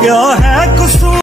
क्या है कसूर